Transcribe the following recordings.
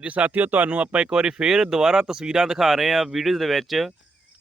ਜੀ ਸਾਥੀਓ, ਤੁਹਾਨੂੰ ਆਪਾਂ ਇੱਕ ਵਾਰੀ ਫੇਰ ਦੁਬਾਰਾ ਤਸਵੀਰਾਂ ਦਿਖਾ ਰਹੇ ਹਾਂ ਵੀਡੀਓਜ਼ ਦੇ ਵਿੱਚ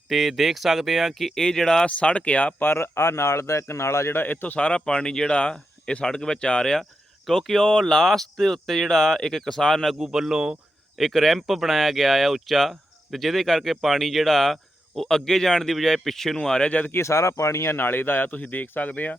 ਤੇ ਦੇਖ ਸਕਦੇ ਆ ਕਿ ਇਹ ਜਿਹੜਾ ਸੜਕ ਆ, ਪਰ ਆ ਨਾਲ ਦਾ ਇੱਕ ਨਾਲਾ ਜਿਹੜਾ, ਇੱਥੋਂ ਸਾਰਾ ਪਾਣੀ ਜਿਹੜਾ ਇਹ ਸੜਕ ਵਿੱਚ ਆ ਰਿਹਾ, ਕਿਉਂਕਿ ਉਹ ਲਾਸਟ ਦੇ ਉੱਤੇ ਜਿਹੜਾ ਇੱਕ ਕਿਸਾਨ ਆਗੂ ਵੱਲੋਂ ਇੱਕ ਰੈਂਪ ਬਣਾਇਆ ਗਿਆ ਆ ਉੱਚਾ ਤੇ ਜਿਹਦੇ ਕਰਕੇ ਪਾਣੀ ਜਿਹੜਾ ਉਹ ਅੱਗੇ ਜਾਣ ਦੀ ਬਜਾਏ ਪਿੱਛੇ ਨੂੰ ਆ ਰਿਹਾ ਜਦ ਕਿ ਇਹ ਸਾਰਾ ਪਾਣੀ ਆ ਨਾਲੇ ਦਾ ਆ, ਤੁਸੀਂ ਦੇਖ ਸਕਦੇ ਆ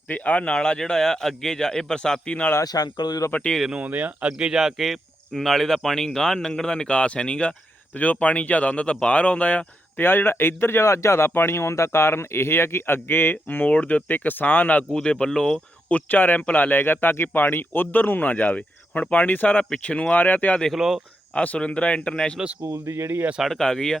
ਤੇ ਆ ਨਾਲਾ ਜਿਹੜਾ ਆ, ਅੱਗੇ ਜਾ, ਇਹ ਬਰਸਾਤੀ ਨਾਲਾ ਸ਼ੰਕਰ ਜਦੋਂ ਆਪਾਂ ਢੇਰੇ ਨੂੰ ਆਉਂਦੇ ਆ ਅੱਗੇ ਜਾ ਕੇ ਨਾਲੇ ਦਾ ਪਾਣੀ ਗਾਂ ਲੰਘਣ ਦਾ ਨਿਕਾਸ ਹੈ ਨਹੀਂਗਾ ਤੇ ਜਦੋਂ ਪਾਣੀ ਜ਼ਿਆਦਾ ਹੁੰਦਾ ਤਾਂ ਬਾਹਰ ਆਉਂਦਾ ਆ। ਤੇ ਆ ਜਿਹੜਾ ਇੱਧਰ ਜਿਹੜਾ ਜ਼ਿਆਦਾ ਪਾਣੀ ਆਉਣ ਦਾ ਕਾਰਨ ਇਹ ਆ ਕਿ ਅੱਗੇ ਮੋੜ ਦੇ ਉੱਤੇ ਕਿਸਾਨ ਆਗੂ ਦੇ ਵੱਲੋਂ ਉੱਚਾ ਰੈਂਪ ਲਾ ਲਿਆ ਗਿਆ ਤਾਂ ਕਿ ਪਾਣੀ ਉਧਰ ਨੂੰ ਨਾ ਜਾਵੇ। ਹੁਣ ਪਾਣੀ ਸਾਰਾ ਪਿੱਛੇ ਨੂੰ ਆ ਰਿਹਾ ਤੇ ਆ ਦੇਖ ਲਓ ਆ ਸੁਰਿੰਦਰਾ ਇੰਟਰਨੈਸ਼ਨਲ ਸਕੂਲ ਦੀ ਜਿਹੜੀ ਆ ਸੜਕ ਆ ਗਈ ਆ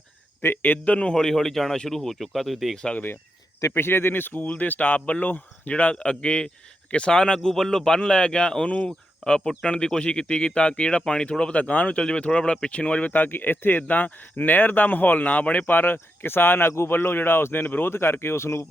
ਤੇ ਇੱਧਰ ਨੂੰ ਹੌਲੀ ਹੌਲੀ ਜਾਣਾ ਸ਼ੁਰੂ ਹੋ ਚੁੱਕਾ, ਤੁਸੀਂ ਦੇਖ ਸਕਦੇ ਆ। ਤੇ ਪਿਛਲੇ ਦਿਨੀ ਸਕੂਲ ਦੇ ਸਟਾਫ ਵੱਲੋਂ ਜਿਹੜਾ ਅੱਗੇ ਕਿਸਾਨ ਆਗੂ ਵੱਲੋਂ ਬੰਨ ਲਾਇਆ ਗਿਆ, ਉਹਨੂੰ ਪੁੱਟਣ ਦੀ ਕੋਸ਼ਿਸ਼ ਕੀਤੀ ਗਈ ਤਾਂ ਕਿ ਜਿਹੜਾ ਪਾਣੀ ਥੋੜਾ ਬਹੁਤਾ ਗਾਂਹ ਨੂੰ ਚਲ ਜਾਵੇ ਥੋੜਾ ਬੜਾ ਪਿੱਛੇ ਨੂੰ ਆ ਜਾਵੇ ਤਾਂ ਕਿ ਇੱਥੇ ਇਦਾਂ ਨਹਿਰ ਦਾ ਮਾਹੌਲ ਨਾ ਬਣੇ, ਪਰ ਕਿਸਾਨ ਆਗੂ ਵੱਲੋਂ ਜਿਹੜਾ ਉਸ ਦਿਨ ਵਿਰੋਧ ਕਰਕੇ ਉਸ ਨੂੰ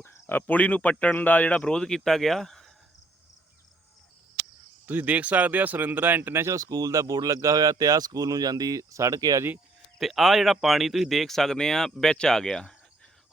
ਪੁਲੀ ਨੂੰ ਪੱਟਣ ਦਾ ਜਿਹੜਾ ਵਿਰੋਧ ਕੀਤਾ ਗਿਆ। ਤੁਸੀਂ ਦੇਖ ਸਕਦੇ ਆ ਸੁਰਿੰਦਰਾ ਇੰਟਰਨੈਸ਼ਨਲ ਸਕੂਲ ਦਾ ਬੋਰਡ ਲੱਗਾ ਹੋਇਆ ਤੇ ਆਹ ਸਕੂਲ ਨੂੰ ਜਾਂਦੀ ਸੜਕ ਆ ਜੀ ਤੇ ਆਹ ਜਿਹੜਾ ਪਾਣੀ ਤੁਸੀਂ ਦੇਖ ਸਕਦੇ ਆ ਵਿੱਚ ਆ ਗਿਆ।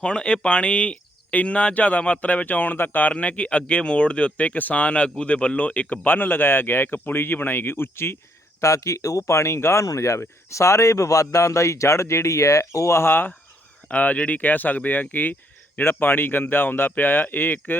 ਹੁਣ ਇਹ ਪਾਣੀ ਇੰਨਾ ਜ਼ਿਆਦਾ ਮਾਤਰਾ ਵਿੱਚ ਆਉਣ ਦਾ ਕਾਰਨ ਹੈ ਕਿ ਅੱਗੇ ਮੋੜ ਦੇ ਉੱਤੇ ਕਿਸਾਨ ਆਗੂ ਦੇ ਵੱਲੋਂ ਇੱਕ ਬੰਨ ਲਗਾਇਆ ਗਿਆ, ਇੱਕ ਪੁਲੀ ਜੀ ਬਣਾਈ ਗਈ ਉੱਚੀ, ਤਾਂ ਕਿ ਉਹ ਪਾਣੀ ਗਾਹ ਨੂੰ ਨਾ ਜਾਵੇ। ਸਾਰੇ ਵਿਵਾਦਾਂ ਦਾ ਹੀ ਜੜ ਜਿਹੜੀ ਹੈ, ਉਹ ਆਹ ਜਿਹੜੀ ਕਹਿ ਸਕਦੇ ਆ ਕਿ ਜਿਹੜਾ ਪਾਣੀ ਗੰਦਾ ਆਉਂਦਾ ਪਿਆ ਆ, ਇਹ ਇੱਕ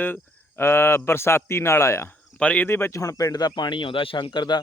ਬਰਸਾਤੀ ਨਾਲਾ ਆ। ਪਰ ਇਹਦੇ ਵਿੱਚ ਹੁਣ ਪਿੰਡ ਦਾ ਪਾਣੀ ਆਉਂਦਾ, ਸ਼ੰਕਰ ਦਾ,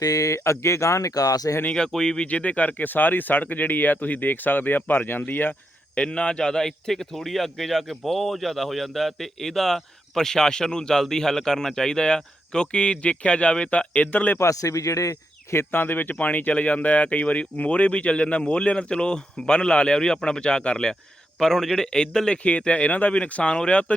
ਤੇ ਅੱਗੇ ਗਾਂ ਨਿਕਾਸ ਹੈ ਨਹੀਂਗਾ ਕੋਈ ਵੀ ਜਿਹਦੇ ਕਰਕੇ ਸਾਰੀ ਸੜਕ ਜਿਹੜੀ ਹੈ ਤੁਸੀਂ ਦੇਖ ਸਕਦੇ ਆ, ਭਰ ਜਾਂਦੀ ਆ। ਇੰਨਾ ਜ਼ਿਆਦਾ ਇੱਥੇ ਕਿ ਥੋੜੀ ਅੱਗੇ ਜਾ ਕੇ ਬਹੁਤ ਜ਼ਿਆਦਾ ਹੋ ਜਾਂਦਾ ਹੈ ਤੇ ਇਹਦਾ ਪ੍ਰਸ਼ਾਸਨ ਨੂੰ ਜਲਦੀ ਹੱਲ ਕਰਨਾ ਚਾਹੀਦਾ ਆ, ਕਿਉਂਕਿ ਦੇਖਿਆ ਜਾਵੇ ਤਾਂ ਇਧਰਲੇ ਪਾਸੇ ਵੀ ਜਿਹੜੇ ਖੇਤਾਂ ਦੇ ਵਿੱਚ ਪਾਣੀ ਚਲੇ ਜਾਂਦਾ ਹੈ ਕਈ ਵਾਰੀ ਮੋਹਰੇ ਵੀ ਚਲ ਜਾਂਦਾ ਮੋਹਲੇ ਨਾਲ ਚਲੋ ਬੰਨ ਲਾ ਲਿਆ ਉਹਨੇ ਆਪਣਾ ਬਚਾਅ ਕਰ ਲਿਆ। ਪਰ ਹੁਣ ਜਿਹੜੇ ਇਧਰਲੇ ਖੇਤ ਆ, ਇਹਨਾਂ ਦਾ ਵੀ ਨੁਕਸਾਨ ਹੋ ਰਿਹਾ ਤੇ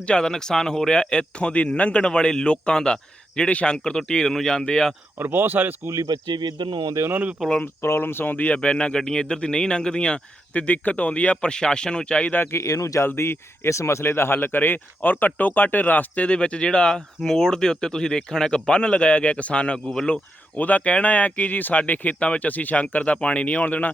ਜ਼ਿਆਦਾ ਨੁਕਸਾਨ ਹੋ ਰਿਹਾ ਇੱਥੋਂ ਦੀ ਲੰਘਣ ਵਾਲੇ ਲੋਕਾਂ ਦਾ। ਜਿਹੜੇ ਸ਼ੰਕਰ ਤੋਂ ਢੀਰ ਨੂੰ ਜਾਂਦੇ ਆ ਔਰ ਬਹੁਤ ਸਾਰੇ ਸਕੂਲੀ ਬੱਚੇ ਵੀ ਇੱਧਰ ਨੂੰ ਆਉਂਦੇ, ਉਹਨਾਂ ਨੂੰ ਵੀ ਪ੍ਰੋਬਲਮ, ਪ੍ਰੋਬਲਮਸ ਆਉਂਦੀ ਆ, ਬੈਨਾਂ ਗੱਡੀਆਂ ਇੱਧਰ ਦੀ ਨਹੀਂ ਲੰਘਦੀਆਂ ਤੇ ਦਿੱਕਤ ਆਉਂਦੀ ਆ, ਪ੍ਰਸ਼ਾਸਨ ਨੂੰ ਚਾਹੀਦਾ ਕਿ ਇਹਨੂੰ ਜਲਦੀ ਇਸ ਮਸਲੇ ਦਾ ਹੱਲ ਕਰੇ ਔਰ ਘੱਟੋ ਘੱਟ ਰਸਤੇ ਦੇ ਵਿੱਚ ਜਿਹੜਾ ਮੋੜ ਦੇ ਉੱਤੇ ਤੁਸੀਂ ਦੇਖਣਾ, ਇੱਕ ਬੰਨ ਲਗਾਇਆ ਗਿਆ ਕਿਸਾਨ ਆਗੂ ਵੱਲੋਂ, ਉਹਦਾ ਕਹਿਣਾ ਹੈ ਕਿ ਜੀ ਸਾਡੇ ਖੇਤਾਂ ਵਿੱਚ ਅਸੀਂ ਸ਼ੰਕਰ ਦਾ ਪਾਣੀ ਨਹੀਂ ਆਉਣ ਦੇਣਾ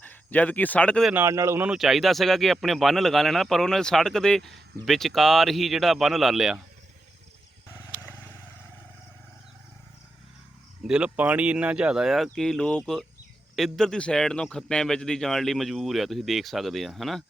ਜਦ ਕਿ ਸੜਕ ਦੇ ਨਾਲ ਨਾਲ ਉਹਨਾਂ ਨੂੰ ਚਾਹੀਦਾ ਸੀਗਾ ਕਿ ਆਪਣੇ ਬੰਨ ਲਗਾ ਲੈਣਾ, ਪਰ ਉਹਨਾਂ ਨੇ ਸੜਕ ਦੇ ਵਿਚਕਾਰ ਹੀ ਜਿਹੜਾ ਬੰਨ ਲਾ ਲਿਆ। ਦੇਖ ਲਓ, ਪਾਣੀ ਇੰਨਾ ਜ਼ਿਆਦਾ ਆ ਕਿ ਲੋਕ ਇੱਧਰ ਦੀ ਸਾਈਡ ਤੋਂ ਖੱਤਿਆਂ ਵਿੱਚ ਦੀ ਜਾਣ ਲਈ ਮਜਬੂਰ ਆ, ਤੁਸੀਂ ਦੇਖ ਸਕਦੇ ਆ, ਹਨਾ?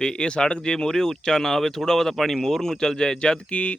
ਤੇ ਇਹ ਸੜਕ ਜੇ ਮੋਰੇ ਉੱਚਾ ਨਾ ਹੋਵੇ ਥੋੜਾ ਬਹੁਤਾ ਪਾਣੀ ਮੋਰ ਨੂੰ ਚਲ ਜਾਏ, ਜਦ ਕਿ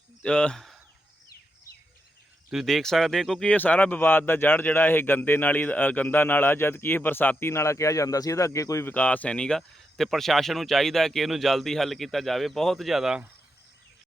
ਤੁਸੀਂ ਦੇਖ ਸਕਦੇ ਕਿਉਂਕਿ ਇਹ ਸਾਰਾ ਵਿਵਾਦ ਦਾ ਜੜ ਜਿਹੜਾ ਇਹ ਗੰਦੇ ਨਾਲ ਹੀ ਗੰਦਾ ਨਾਲਾ ਜਦ ਕਿ ਇਹ ਬਰਸਾਤੀ ਨਾਲਾ ਕਿਹਾ ਜਾਂਦਾ ਸੀ, ਇਹਦਾ ਅੱਗੇ ਕੋਈ ਵਿਕਾਸ ਹੈ ਨਹੀਂਗਾ ਤੇ ਪ੍ਰਸ਼ਾਸਨ ਨੂੰ ਚਾਹੀਦਾ ਕਿ ਇਹਨੂੰ ਜਲਦੀ ਹੱਲ ਕੀਤਾ ਜਾਵੇ, ਬਹੁਤ ਜ਼ਿਆਦਾ